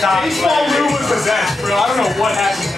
Baseball Lou was possessed, bro. I don't know what happened.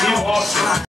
He lost.